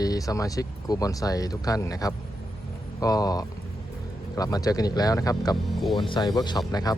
ดีสมาชิกกูบอนไซทุกท่านนะครับ ก็กลับมาเจอกันอีกแล้วนะครับ กับกูบอนไซเวิร์กช็อปนะครับ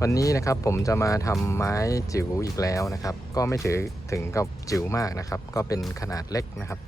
วันนี้นะครับผมจะมาทำไม้จิ๋วอีกแล้วนะครับ ก็ไม่ถือถึงกับจิ๋วมากนะครับ ก็เป็นขนาดเล็กนะครับ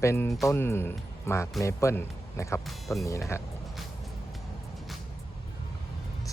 เป็นต้นหมากเมเปิลนะครับต้นนี้นะฮะ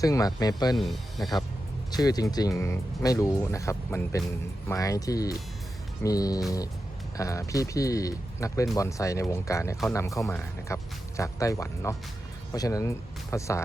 ซึ่งหมากเมเปิลนะครับชื่อจริงๆไม่รู้นะครับ มันเป็นไม้ที่ มีพี่ๆนักเล่นบอนไซในวงการเนี่ยเขานำเข้ามานะครับจากไต้หวันเนาะเพราะฉะนั้นภาษา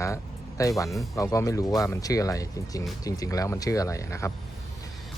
ไต้หวันเราก็ไม่รู้ว่ามันชื่ออะไรจริง ๆ จริง ๆ แล้วมันชื่ออะไรนะครับ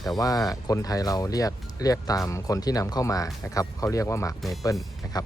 แต่ว่าคนไทยเราเรียกเรียกตามคนที่นำเข้ามานะครับเขาเรียกว่าหมากเมเปิลนะครับ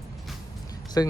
ซึ่ง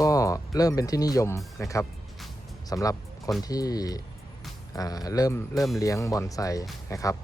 ก็เริ่มเป็นที่นิยมนะครับสำหรับคนที่เริ่มเริ่มเลี้ยงบอนไซนะครับ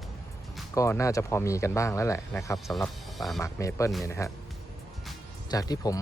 ก็น่าจะพอมีกันบ้างแล้วแหละนะครับสำหรับหมากเมเปิลเนี่ยนะฮะจากที่ผม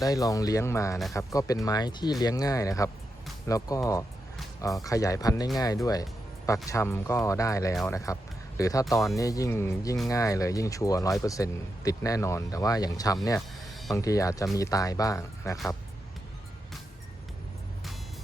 ได้ลองเลี้ยงมานะครับ ก็เป็นไม้ที่เลี้ยงง่ายนะครับ แล้วก็ขยายพันธุ์ได้ง่ายด้วย ปักชำก็ได้แล้วนะครับ หรือถ้าตอนนี้ยิ่งยิ่งง่ายเลยยิ่งชัวร้อยเปอร์เซ็นต์ติดแน่นอน แต่ว่าอย่างชำเนี่ยบางทีอาจจะมีตายบ้างนะครับ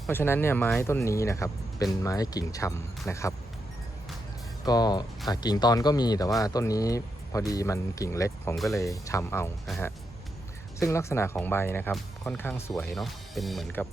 เพราะฉะนั้นเนี่ยไม้ต้นนี้นะครับเป็นไม้กิ่งชำนะครับ ก็กิ่งตอนก็มีแต่ว่าต้นนี้พอดีมันกิ่งเล็กผมก็เลยชำเอานะฮะซึ่งลักษณะของใบนะครับค่อนข้างสวยเนาะเป็นเหมือนกับ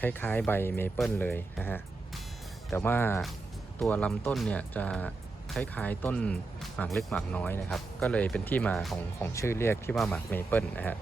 คล้ายๆ ใบเมเปิลเลยนะฮะแต่ว่าตัวลำต้นเนี่ยจะคล้ายๆต้นหมากเล็กหมากน้อยนะครับ ก็เลยเป็นที่มาของของชื่อเรียกที่ว่าหมากเมเปิลนะฮะ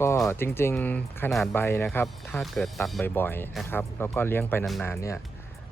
ก็จริงๆขนาดใบนะครับ ถ้าเกิดตัดบ่อยๆนะครับ แล้วก็เลี้ยงไปนานๆเนี่ย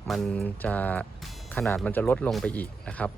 มันจะขนาดมันจะลดลงไปอีกนะครับ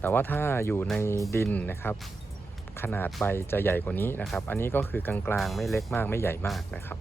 แต่ว่าถ้าอยู่ในดินนะครับ ขนาดใบจะใหญ่กว่านี้นะครับ อันนี้ก็คือกลางๆไม่เล็กมากไม่ใหญ่มากนะครับ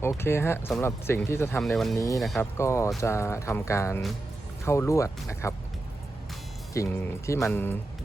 โอเคฮะสำหรับสิ่งที่จะทำในวันนี้นะครับ ก็จะทำการเข้าลวดนะครับ กิ่งที่มัน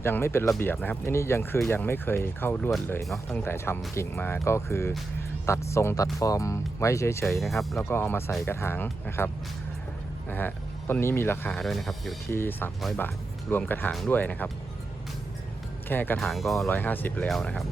ยังไม่เป็นระเบียบนะครับอันนี่ยังคือยังไม่เคยเข้าลวดเลยเนาะตั้งแต่ทำกิ่งมาก็คือ ตัดทรงตัดฟอร์มไว้เฉยๆนะครับ แล้วก็เอามาใส่กระถางนะครับนะฮะต้นนี้มีราคาด้วยนะครับอยู่ที่ 300 บาท รวมกระถางด้วยนะครับ แค่กระถางก็ 150 แล้วนะครับ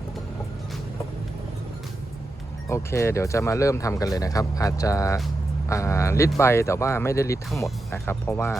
โอเค เดี๋ยวจะมาเริ่มทำกันเลยนะครับ อาจจะอ่าลิดใบแต่ว่าไม่ได้ลิดทั้งหมดนะครับ เพราะว่า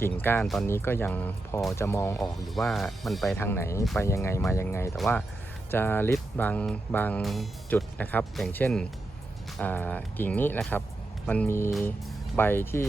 กิ่งก้านตอนนี้ก็ยังพอจะมองออกอยู่ว่ามันไปทางไหนไปยังไงมายังไง แต่ว่า จะลิดบางบางจุดนะครับ อย่างเช่นกิ่งนี้นะครับ มันมีใบที่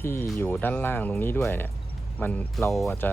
ที่อยู่ด้านล่างตรงนี้ด้วยเนี่ยมันเราอาจจะ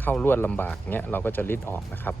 เข้าลวดลำบากเงี้ยเราก็จะลิดออกนะครับ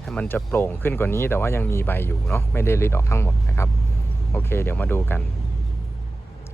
ให้มันจะโปร่งขึ้นกว่านี้แต่ว่ายังมีใบอยู่เนาะไม่ได้ริดออกทั้งหมดนะครับ โอเค เดี๋ยวมาดูกัน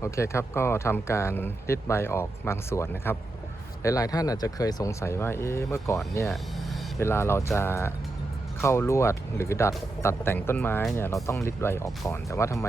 โอเคครับก็ทำการริดใบออกบางส่วนนะครับ หลายๆท่านอาจจะเคยสงสัยว่าเอ๊ะเมื่อก่อนเนี่ยเวลาเราจะ เข้าลวดหรือดัดตัดแต่งต้นไม้เนี่ยเราต้องริดใบออกก่อน แต่ว่าทำไม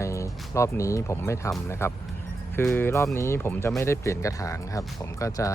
รอบนี้ผมไม่ทำนะครับ คือรอบนี้ผมจะไม่ได้เปลี่ยนกระถางครับ ผมก็จะ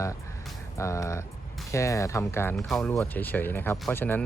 แค่ทำการเข้าลวดเฉยๆนะครับ เพราะฉะนั้น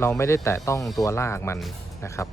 เราไม่ได้แตะต้องตัวรากมันนะครับ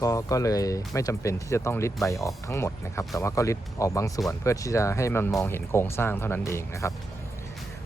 ก็ก็เลยไม่จำเป็นที่จะต้องริดใบออกทั้งหมดนะครับ แต่ว่าก็ริดออกบางส่วนเพื่อที่จะให้มันมองเห็นโครงสร้างเท่านั้นเองนะครับ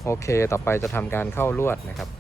โอเค ต่อไปจะทำการเข้าลวดนะครับ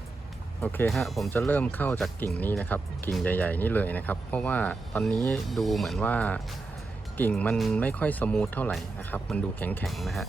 โอเคฮะผมจะเริ่มเข้าจากกิ่งนี้นะครับ กิ่งใหญ่ ๆ นี่เลยนะครับ เพราะว่าตอนนี้ดูเหมือนว่ากิ่งมันไม่ค่อยสมูทเท่าไหร่นะครับ มันดูแข็งๆนะฮะ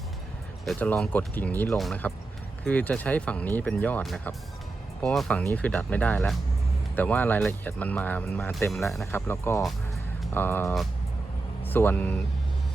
เดี๋ยวจะลองกดกิ่งนี้ลงนะครับ คือจะใช้ฝั่งนี้เป็นยอดนะครับ เพราะว่าฝั่งนี้คือดัดไม่ได้แล้ว แต่ว่ารายละเอียดมันมามันมาเต็มแล้วนะครับ แล้วก็ส่วน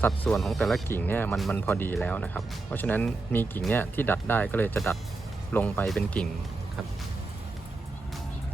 สัดส่วนของแต่ละกิ่งเนี่ยมันมันพอดีแล้วนะครับ เพราะฉะนั้นมีกิ่งเนี่ยที่ดัดได้ก็เลยจะดัดลงไปเป็นกิ่งครับ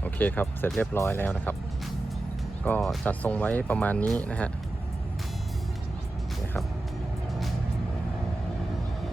โอเคครับ เสร็จเรียบร้อยแล้วนะครับ ก็จัดทรงไว้ประมาณนี้นะฮะนี่ครับ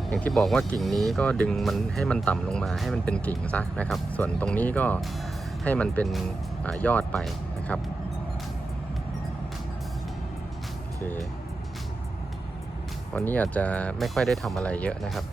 อย่างที่บอกว่ากิ่งนี้ก็ดึงมันให้มันต่ำลงมาให้มันเป็นกิ่งซะนะครับ ส่วนตรงนี้ก็ให้มันเป็นอยอดไปนะครับโอเควันนี้อาจจะไม่ค่อยได้ทำอะไรเยอะนะครับ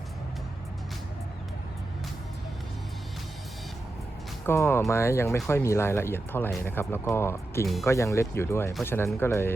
ก็ไม้ยังไม่ค่อยมีรายละเอียดเท่าไหร่นะครับ แล้วก็กิ่งก็ยังเล็กอยู่ด้วย เพราะฉะนั้นก็เลย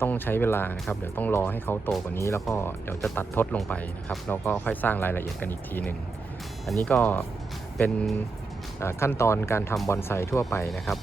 ต้องใช้เวลานะครับ เดี๋ยวต้องรอให้เขาโตกว่านี้ แล้วก็เดี๋ยวจะตัดทดลงไปนะครับแล้วก็ค่อยสร้างรายละเอียดกันอีกทีหนึ่งอันนี้ก็เป็นขั้นตอนการทำบอนไซทั่วไปนะครับ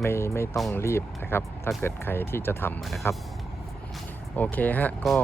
ไม่ไม่ต้องรีบนะครับ ถ้าเกิดใครที่จะทำนะครับ โอเคฮะก็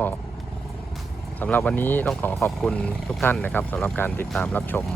สำหรับวันนี้ต้องขอขอบคุณทุกท่านนะครับสำหรับการติดตามรับชม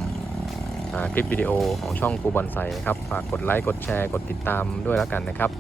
คลิปวิดีโอของช่องปูบอนไซนะครับ ฝากกดไลค์ กดแชร์ กดติดตามด้วยแล้วกันนะครับ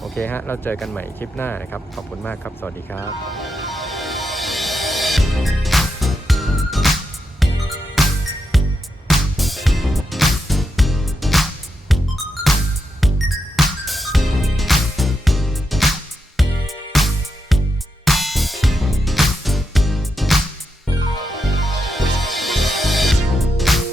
โอเคฮะ เราเจอกันใหม่คลิปหน้านะครับ ขอบคุณมากครับ สวัสดีครับ